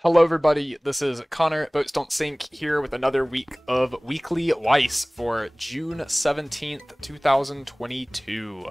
Hello everybody, this is Connor at Boats Don't Sink here with another week of Weekly Weiss for June 17th, 2022.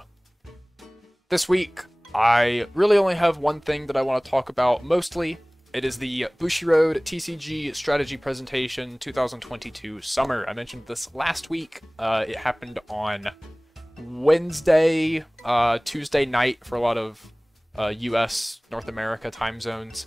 This week, I really only have one thing that I want to talk about mostly. It is the Bushiroad TCG Strategy Presentation 2022 Summer. I mentioned this last week. Uh, it happened on Wednesday, uh, Tuesday night for a lot of uh, US, North America time zones.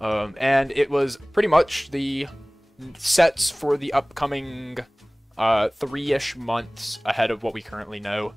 Um, and it was pretty much the sets for the upcoming uh, three-ish months ahead of what we currently know,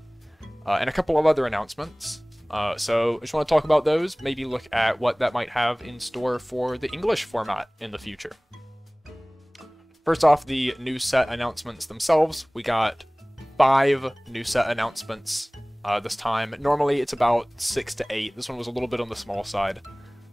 uh, and a couple of other announcements. Uh, so I just want to talk about those, maybe look at what that might have in store for the English format in the future. First off, the new set announcements themselves. We got five new set announcements uh, this time. Normally it's about six to eight. This one was a little bit on the small side.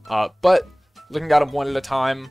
Uh, but looking at them one at a time.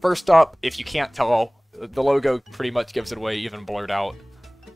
First up, if you can't tell, the logo pretty much gives it away, even blurred out.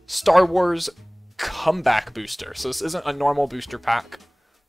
Star Wars Comeback Booster. So this isn't a normal booster pack.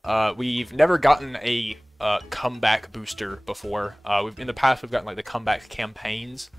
Uh, we've never gotten a uh, comeback booster before. Uh, in the past we've gotten like the comeback campaigns,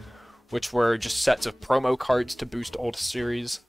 which were just sets of promo cards to boost old series.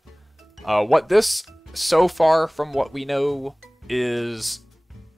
Uh, what this so far, from what we know, is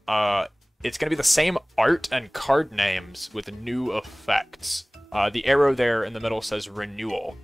uh, it's going to be the same art and card names with new effects. Uh, the arrow there in the middle says renewal.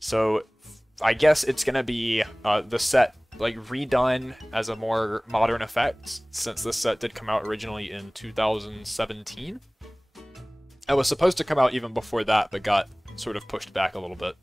So I guess it's going to be uh, the set like redone as a more modern effect since this set did come out originally in 2017. It was supposed to come out even before that, but got sort of pushed back a little bit.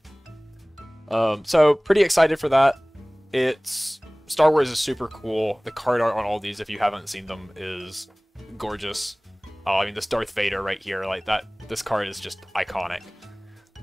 Um, so pretty excited for that. It's Star Wars is super cool. The card art on all these, if you haven't seen them, is gorgeous. Uh, I mean, this Darth Vader right here, like that. This card is just iconic.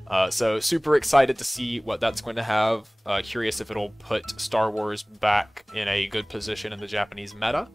Uh, so super excited to see what that's going to have. Uh, curious if it'll put Star Wars back in a good position in the Japanese meta.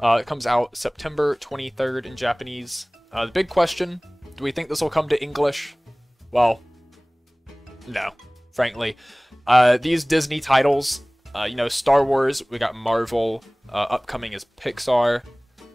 Uh, it comes out September 23rd in Japanese. Uh, the big question, do we think this will come to English? Well, no, frankly. Uh, these Disney titles uh, you know, Star Wars, we got Marvel, uh, upcoming is Pixar.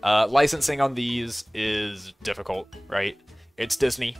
Uh, licensing on these is difficult, right? It's Disney.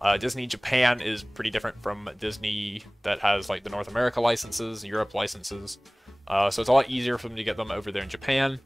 Uh, Disney Japan is pretty different from Disney that has like the North America licenses, Europe licenses. Uh, so it's a lot easier for them to get them over there in Japan.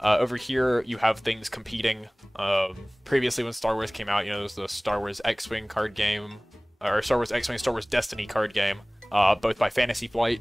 Uh, over here, you have things competing. Um, previously, when Star Wars came out, you know, there was the Star Wars X-Wing card game, or Star Wars X-Wing, Star Wars Destiny card game, both by Fantasy Flight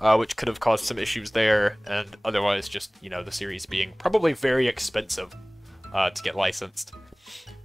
uh, which could have caused some issues there, and otherwise just, you know, the series being probably very expensive uh, to get licensed.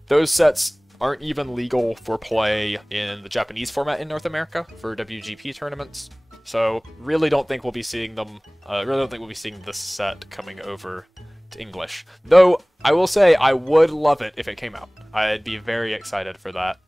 Those sets aren't even legal for play in the Japanese format in North America for WGP tournaments, so really don't think we'll be seeing them, uh, really don't think we'll be seeing this set coming over to English. Though, I will say, I would love it if it came out. I'd be very excited for that.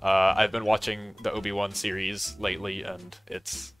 Uh, I've been watching the Obi-Wan series lately, and it's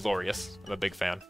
glorious. I'm a big fan.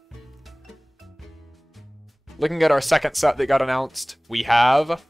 Looking at our second set that got announced, we have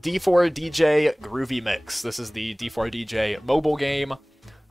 D4DJ Groovy Mix. This is the D4DJ mobile game.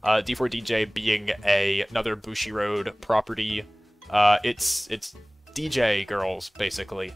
Uh, D4DJ being a another Bushiroad property. Uh, it's it's DJ girls basically.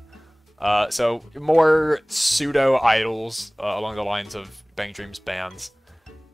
Uh, so more pseudo idols uh, along the lines of Bang Dreams bands.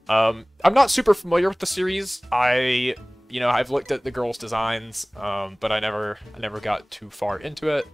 Um, I'm not super familiar with the series. I you know, I've looked at the girls' designs, um, but I never, I never got too far into it.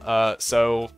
Uh, so,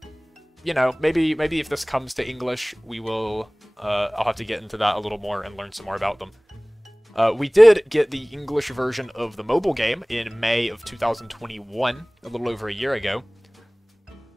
you know, maybe, maybe if this comes to English, we will, uh, I'll have to get into that a little more and learn some more about them. Uh, we did get the English version of the mobile game in May of 2021, a little over a year ago.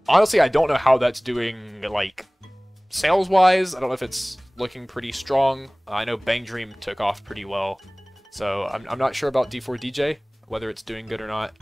Honestly, I don't know how that's doing, like, sales-wise. I don't know if it's looking pretty strong. I know Bang Dream took off pretty well. So I'm, I'm not sure about D4DJ, whether it's doing good or not.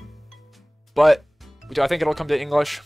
But do I think it'll come to English?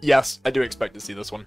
Yes, I do expect to see this one.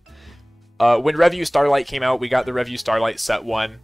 Uh, when Revue Starlight came out, we got the Revue Starlight set 1.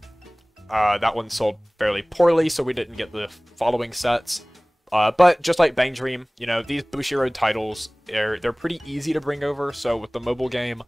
Uh, that one sold fairly poorly, so we didn't get the following sets. Uh, but just like Bang Dream, you know, these Bushiroad titles, they're, they're pretty easy to bring over, so with the mobile game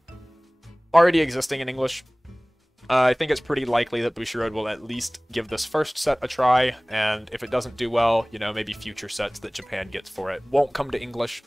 already existing in English, I think it's pretty likely that Bushiroad will at least give this first set a try, and if it doesn't do well, you know, maybe future sets that Japan gets for it won't come to English.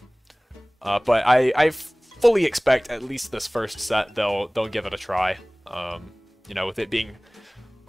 Uh, but I, I fully expect at least this first set they'll they'll give it a try. Um, you know, with it being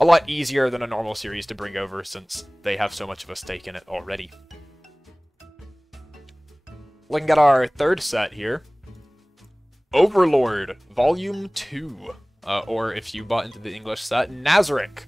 a lot easier than a normal series to bring over since they have so much of a stake in it already. Looking at our third set here, Overlord Volume 2, uh, or if you bought into the English set, Nazarick.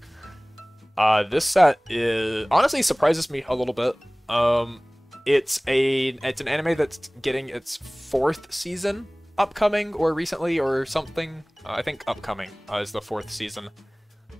Uh, this set is honestly surprises me a little bit. Um, it's a it's an anime that's getting its fourth season upcoming or recently or something. Uh, I think upcoming uh, is the fourth season.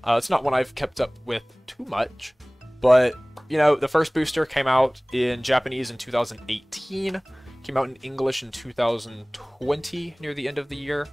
Uh, it's not one I've kept up with too much, but you know the first booster came out in Japanese in 2018, came out in English in 2020 near the end of the year,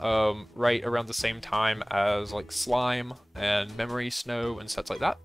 um, right around the same time as like Slime and Memory Snow and sets like that.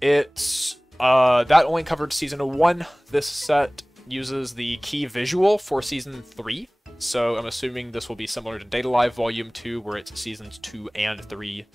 It's uh, that only covered season one. This set uses the key visual for season three. So I'm assuming this will be similar to Date A Live Volume 2, where it's seasons 2 and 3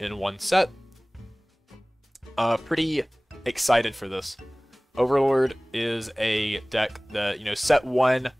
in one set. Uh, pretty excited for this. Overlord is a deck that, you know, set 1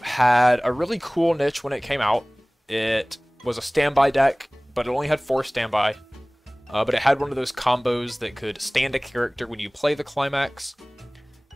had a really cool niche when it came out. It was a standby deck, but it only had 4 standby. Uh, but it had one of those combos that could stand a character when you play the climax,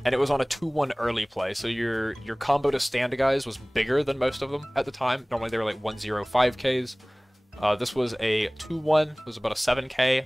and it was on a 2-1 early play, so your your combo to stand a guys was bigger than most of them at the time. Normally they were like 105ks. Uh, this was a 2-1, it was about a 7k,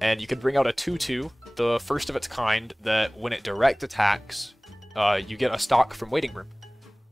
and you could bring out a 2-2, the first of its kind, that when it direct attacks, uh, you get a stock from Waiting Room,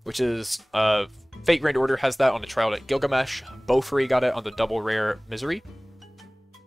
which is, uh, Fate Grand Order has that on the Trial at Gilgamesh, Bofuri got it on the Double Rare Misery.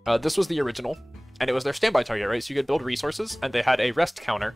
Uh, this was the original, and it was their standby target, right? So you could build resources, and they had a rest counter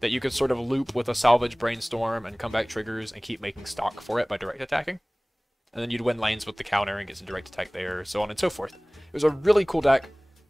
that you could sort of loop with a salvage brainstorm and comeback triggers and keep making stock for it by direct attacking. And then you'd win lanes with the counter and get some direct attack there, so on and so forth. It was a really cool deck,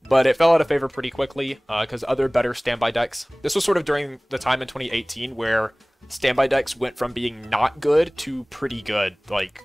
but it fell out of favor pretty quickly because uh, other better standby decks. This was sort of during the time in 2018 where standby decks went from being not good to pretty good, like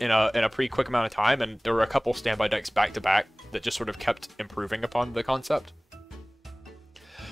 in a in a pretty quick amount of time, and there were a couple standby decks back to back that just sort of kept improving upon the concept.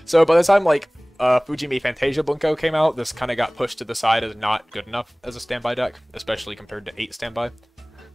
So by the time like uh, Fujimi Fantasia Bunko came out, this kind of got pushed to the side as not good enough as a standby deck, especially compared to 8 standby.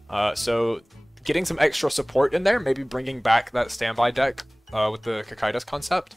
Uh, so getting some extra support in there, maybe bringing back that standby deck uh, with the Kakaidas concept,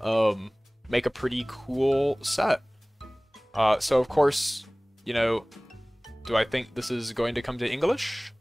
um, make a pretty cool set. Uh, so of course, you know, do I think this is going to come to English?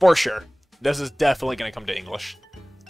For sure. This is definitely going to come to English.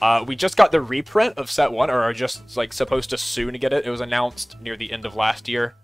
Uh, we just got the reprint of set one, or are just like supposed to soon get it. It was announced near the end of last year,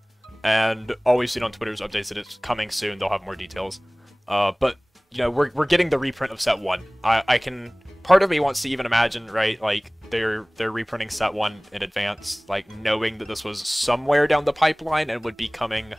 and all we've seen on Twitter's updates that it's coming soon. They'll have more details. Uh, but you know, we're we're getting the reprint of set one. I I can. Part of me wants to even imagine, right? Like they're they're reprinting set one in advance, like knowing that this was somewhere down the pipeline and would be coming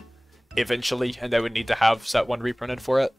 eventually, and they would need to have set one reprinted for it.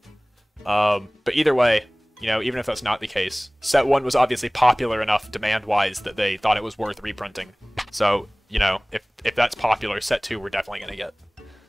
Um, but either way, you know, even if that's not the case. Set 1 was obviously popular enough demand-wise that they thought it was worth reprinting. So, you know, if, if that's popular, Set 2 we're definitely going to get.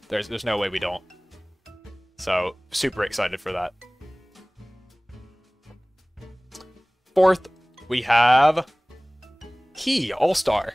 There's, there's no way we don't. So, super excited for that. Fourth, we have Key All-Star.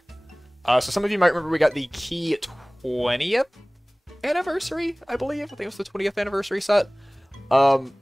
Uh, so some of you might remember we got the Key 20th anniversary, I believe. I think it was the 20th anniversary set. Um,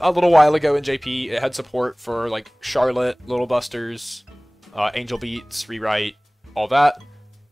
a little while ago in JP, it had support for like Charlotte, Little Busters, uh, Angel Beats, Rewrite, all that.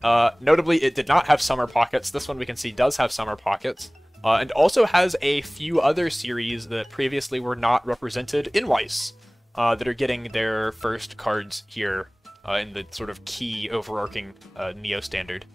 Uh, notably, it did not have summer pockets. This one we can see does have summer pockets. Uh, and also has a few other series that previously were not represented in Weiss uh, that are getting their first cards here uh, in the sort of key overarching uh, Neo Standard.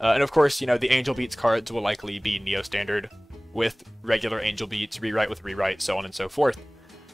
and of course, you know, the Angel Beats cards will likely be Neo Standard, with regular Angel Beats, rewrite with rewrite, so on and so forth.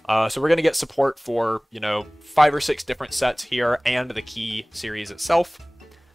Uh, so we're going to get support for, you know, five or six different sets here and the key series itself.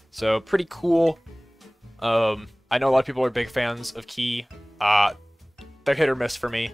So pretty cool. Um, I know a lot of people are big fans of key. Uh, they're hit or miss for me.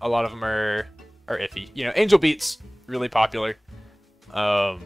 A lot of them are, are iffy. You know, Angel Beats, really popular. Um,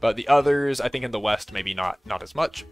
but the others, I think in the West, maybe not, not as much.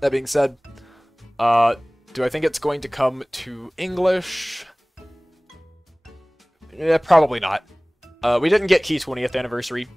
That being said, uh, do I think it's going to come to English? Yeah, probably not. Uh, we didn't get Key 20th Anniversary,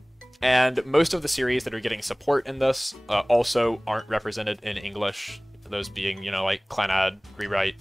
and most of the series that are getting support in this uh, also aren't represented in English. those being, you know, like Clannad, Rewrite,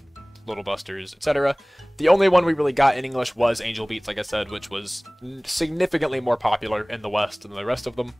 Little Busters, etc. The only one we really got in English was Angel Beats, like I said, which was significantly more popular in the West than the rest of them.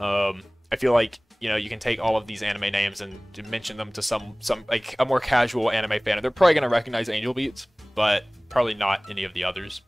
Um, I feel like you know you can take all of these anime names and mention them to some some like a more casual anime fan, and they're probably gonna recognize Angel Beats, but probably not any of the others.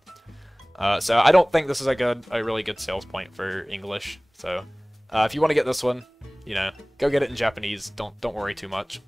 Uh, so I don't think this is like a, a really good sales point for English. So uh, if you want to get this one, you know, go get it in Japanese. Don't don't worry too much.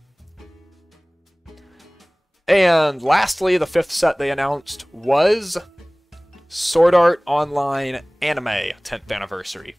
And lastly, the fifth set they announced was Sword Art Online Anime 10th Anniversary.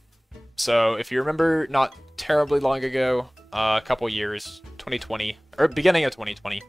So if you remember, not terribly long ago, uh, a couple years, 2020 or beginning of 2020,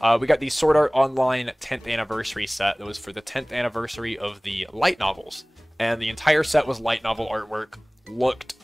uh, we got the Sword Art Online 10th Anniversary set that was for the 10th anniversary of the light novels, and the entire set was light novel artwork. Looked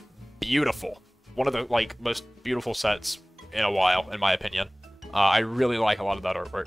beautiful. One of the like most beautiful sets in a while, in my opinion. Uh, I really like a lot of that artwork.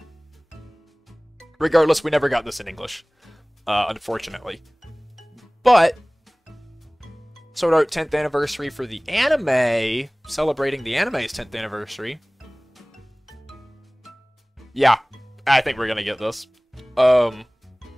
Regardless, we never got this in English, uh, unfortunately. But Sword Art 10th anniversary for the anime, celebrating the anime's 10th anniversary. Yeah, I think we're gonna get this. Um,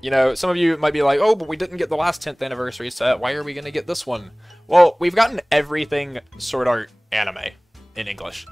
you know, some of you might be like, oh, but we didn't get the last 10th anniversary set. Why are we gonna get this one? Well, we've gotten everything Sword Art anime in English.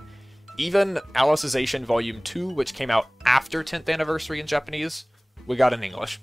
Even Alicization Volume 2, which came out after 10th anniversary in Japanese, we got in English.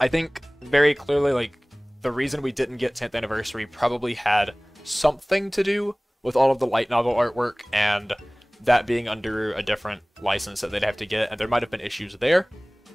I think very clearly, like, the reason we didn't get 10th anniversary probably had something to do with all of the light novel artwork and that being under a different license that they'd have to get, and there might have been issues there.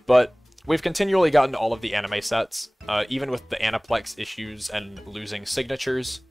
But we've continually gotten all of the anime sets, uh, even with the Aniplex issues and losing signatures,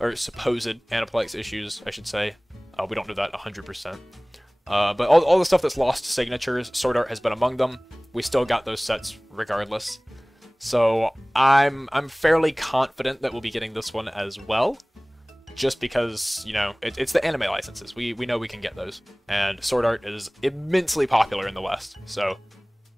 or supposed Aniplex issues, I should say. Uh, we don't know that 100%. Uh, but all, all the stuff that's lost signatures, Sword Art has been among them. We still got those sets regardless. So I'm I'm fairly confident that we'll be getting this one as well just because you know it, it's the anime licenses. We we know we can get those, and Sword Art is immensely popular in the West. So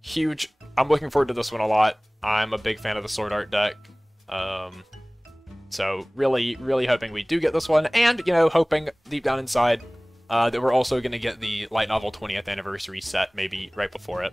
huge. I'm looking forward to this one a lot. I'm a big fan of the Sword Art deck. Um, so really, really hoping we do get this one, and you know, hoping deep down inside uh, that we're also going to get the light novel 20th anniversary set, maybe right before it.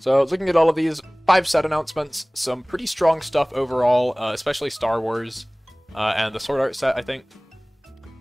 So looking at all of these, five set announcements, some pretty strong stuff overall, uh, especially Star Wars uh, and the Sword Art set, I think.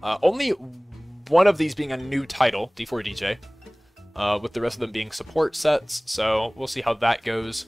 Uh, only one of these being a new title, D4DJ, uh, with the rest of them being support sets, so we'll see how that goes.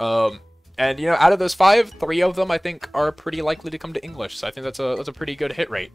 Um, and, you know, out of those five, three of them I think are pretty likely to come to English, so I think that's a, that's a pretty good hit rate.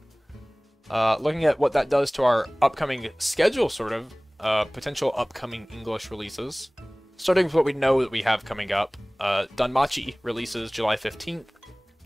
Uh, looking at what that does to our upcoming schedule, sort of, uh, potential upcoming English releases. Starting with what we know that we have coming up, uh, Danmachi releases July 15th,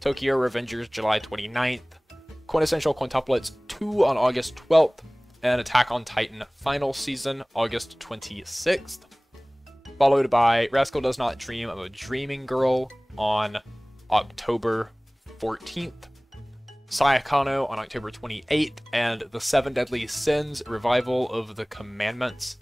Tokyo Revengers July 29th, Quintessential Quintuplets 2 on August 12th, and Attack on Titan Final Season August 26th. Followed by Rascal Does Not Dream of a Dreaming Girl on October 14th, Saekano on October 28th, and The Seven Deadly Sins Revival of the Commandments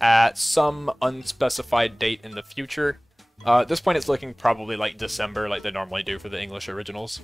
at some unspecified date in the future. Uh, at this point, it's looking probably like December, like they normally do for the English originals.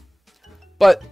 But,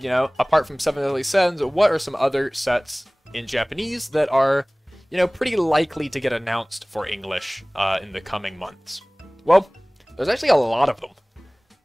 you know, apart from Seven Deadly Sins, what are some other sets in Japanese that are, you know, pretty likely to get announced for English uh, in the coming months? Well, there's actually a lot of them.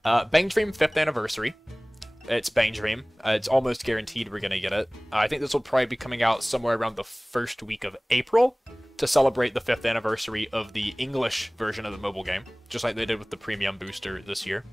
Uh, Bang Dream 5th Anniversary. It's Bang Dream. Uh, it's almost guaranteed we're going to get it. I think this will probably be coming out somewhere around the first week of April to celebrate the fifth anniversary of the English version of the mobile game, just like they did with the premium booster this year.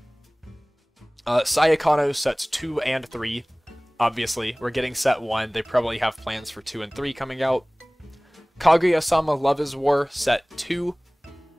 Uh, Saekano sets 2 and 3. Obviously, we're getting set 1. They probably have plans for 2 and 3 coming out. Kaguya-sama Love is War set 2.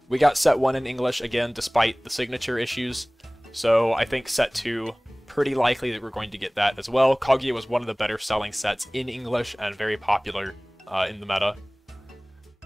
We got set 1 in English again, despite the signature issues. So I think set 2, pretty likely that we're going to get that as well. Kaguya was one of the better selling sets in English and very popular uh, in the meta.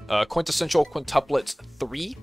Uh, Quintessential Quintuplets 3.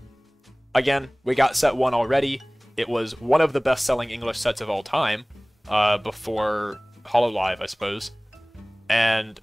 Again, we got set 1 already. It was one of the best-selling English sets of all time, uh, before Hololive, I suppose. And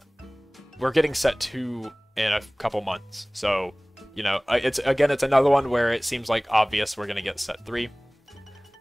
we're getting set 2 in a couple months. So, you know, it's again, it's another one where it seems like obvious we're going to get set 3.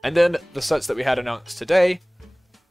And then the sets that we had announced today,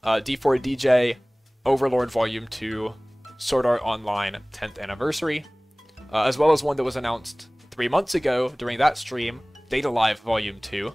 uh, D4DJ, Overlord Volume 2, Sword Art Online 10th anniversary, uh, as well as one that was announced three months ago during that stream, Date A Live Volume 2.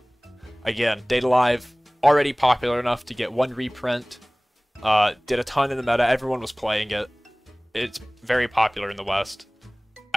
Again, Date A Live already popular enough to get one reprint, uh, did a ton in the meta, everyone was playing it. It's very popular in the West.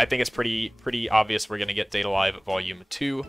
I think it's pretty pretty obvious we're going to get Date A Live Volume 2.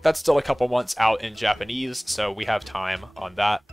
That's still a couple months out in Japanese, so we have time on that.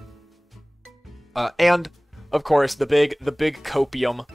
Uh, and of course, the big the big copium,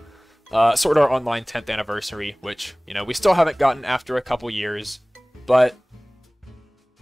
uh, Sword Art Online 10th anniversary, which you know we still haven't gotten after a couple years, but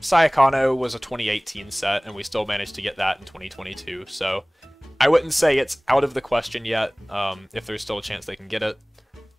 Saekano was a 2018 set, and we still managed to get that in 2022. So I wouldn't say it's out of the question yet. Um, if there's still a chance they can get it,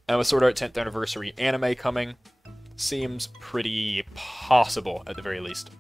and with Sword Art 10th anniversary anime coming, seems pretty possible at the very least.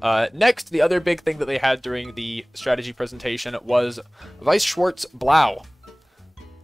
Uh, next, the other big thing that they had during the strategy presentation was Weiss Schwarz Blau.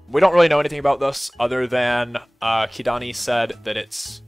We don't really know anything about this other than uh, Kidani said that it's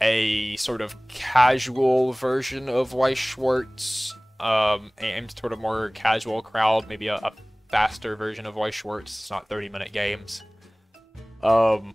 a sort of casual version of Weiss Schwarz, um, aimed toward a more casual crowd, maybe a, a faster version of Weiss Schwarz. It's not 30 minute games. Um,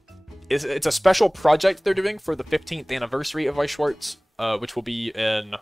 it's, it's a special project they're doing for the 15th anniversary of Weiss Schwarz, uh, which will be in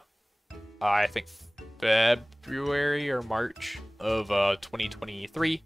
I think February or March of uh, 2023.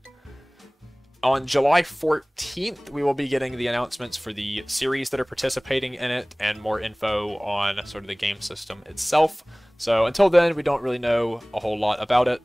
On July 14th, we will be getting the announcements for the series that are participating in it and more info on sort of the game system itself. So until then, we don't really know a whole lot about it,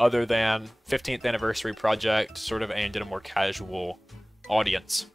other than 15th anniversary project, sort of aimed at a more casual audience.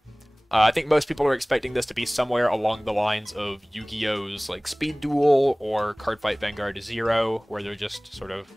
Uh, I think most people are expecting this to be somewhere along the lines of Yu-Gi-Oh's like Speed Duel or Cardfight Vanguard Zero, where they're just sort of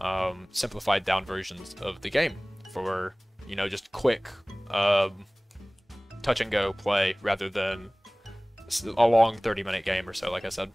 um, simplified down versions of the game for you know just quick um, touch and go play rather than a long 30 minute game or so, like I said.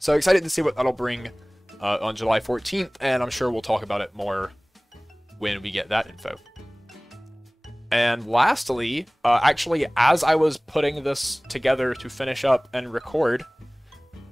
So excited to see what that'll bring uh, on July 14th, and I'm sure we'll talk about it more when we get that info. And lastly, uh, actually, as I was putting this together to finish up and record,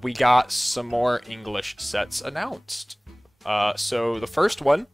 we got some more English sets announced. Uh, so the first one,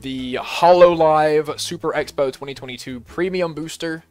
the Hololive Super Expo 2022 Premium Booster.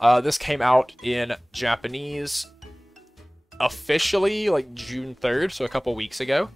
Uh, this came out in Japanese officially like June 3rd, so a couple weeks ago,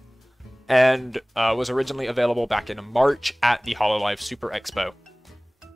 and uh, was originally available back in March at the Hololive Super Expo.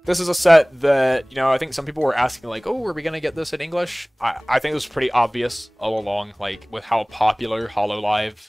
This is a set that, you know, I think some people were asking, like, oh, are we going to get this in English? I, I think it was pretty obvious all along, like, with how popular Hollow Hololive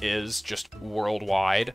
is just worldwide.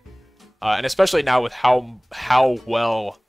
Uh, and especially now with how how well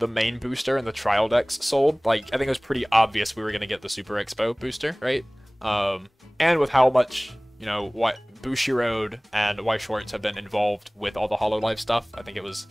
the main booster and the trial decks sold, like, I think it was pretty obvious we were going to get the Super Expo booster, right? Um, and with how much, you know, what Bushiroad and Weiss Schwarz have been involved with all the Hollow Hololive stuff, I think it was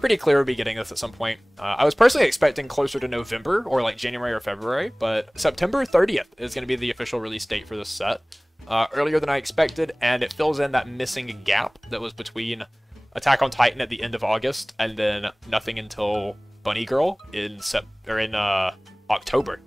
pretty clear we'll be getting this at some point. Uh, I was personally expecting closer to November or like January or February, but September 30th is going to be the official release date for this set. Uh, earlier than I expected, and it fills in that missing gap that was between Attack on Titan at the end of August and then nothing until Bunny Girl in sep or in uh, October.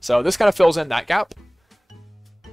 So this kind of fills in that gap.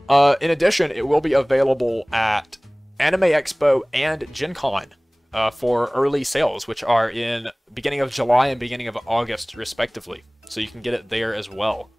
Uh, in addition, it will be available at Anime Expo and Gen Con uh, for early sales, which are in beginning of July and beginning of August, respectively. So you can get it there as well.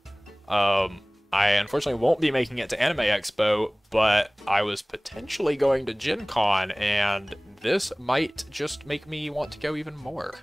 Um, I unfortunately won't be making it to Anime Expo, but I was potentially going to Gen Con, and this might just make me want to go even more.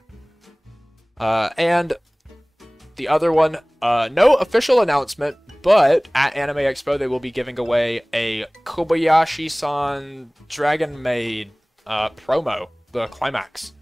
Uh, and the other one, uh, no official announcement, but at Anime Expo they will be giving away a Kobayashi-san Dragon Maid uh, promo the climax.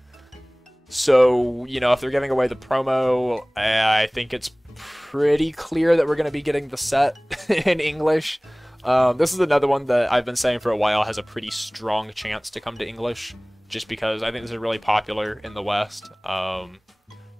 So, you know, if they're giving away the promo, I think it's pretty clear that we're going to be getting the set in English. Um, this is another one that I've been saying for a while has a pretty strong chance to come to English, just because I think this is really popular in the West. Um,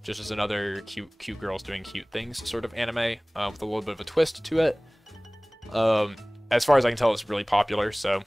just as another cute, cute girls doing cute things sort of anime uh, with a little bit of a twist to it. Um, as far as I can tell, it's really popular. So,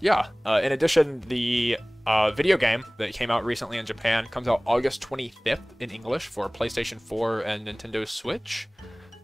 yeah. Uh, in addition, the uh, video game that came out recently in Japan comes out August 25th in English for PlayStation 4 and Nintendo Switch.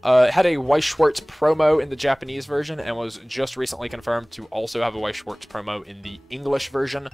Uh, it had a Weiss Schwarz promo in the Japanese version and was just recently confirmed to also have a Weiss Schwarz promo in the English version.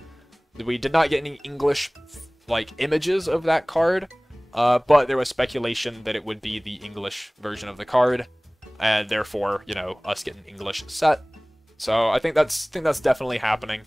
We did not get any English like images of that card, uh, but there was speculation that it would be the English version of the card, and therefore, you know, us getting English set. So I think that's think that's definitely happening.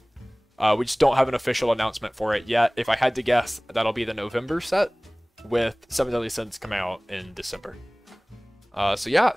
Uh, we just don't have an official announcement for it yet. If I had to guess, that'll be the November set, with Seven Deadly Sins come out in December. Uh, so yeah,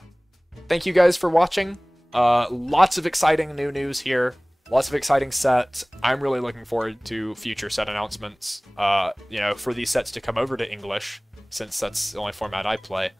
thank you guys for watching. Uh, lots of exciting new news here. Lots of exciting sets. I'm really looking forward to future set announcements. Uh, you know, for these sets to come over to English, since that's the only format I play.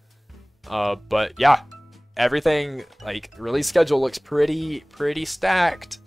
Uh, but yeah, everything like release schedule looks pretty pretty stacked.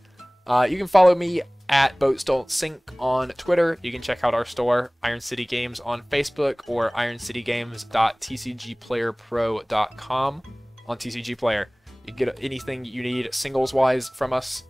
Uh, you can follow me at Boats Don't Sink on Twitter. You can check out our store, Iron City Games, on Facebook or ironcitygames.tcgplayerpro.com on TCG Player. You get anything you need singles wise from us,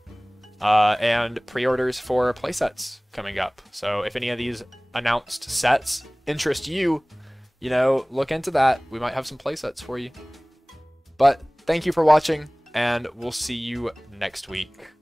uh, and pre-orders for playsets coming up. So if any of these announced sets interest you, you know, look into that. We might have some playsets for you. But thank you for watching, and we'll see you next week.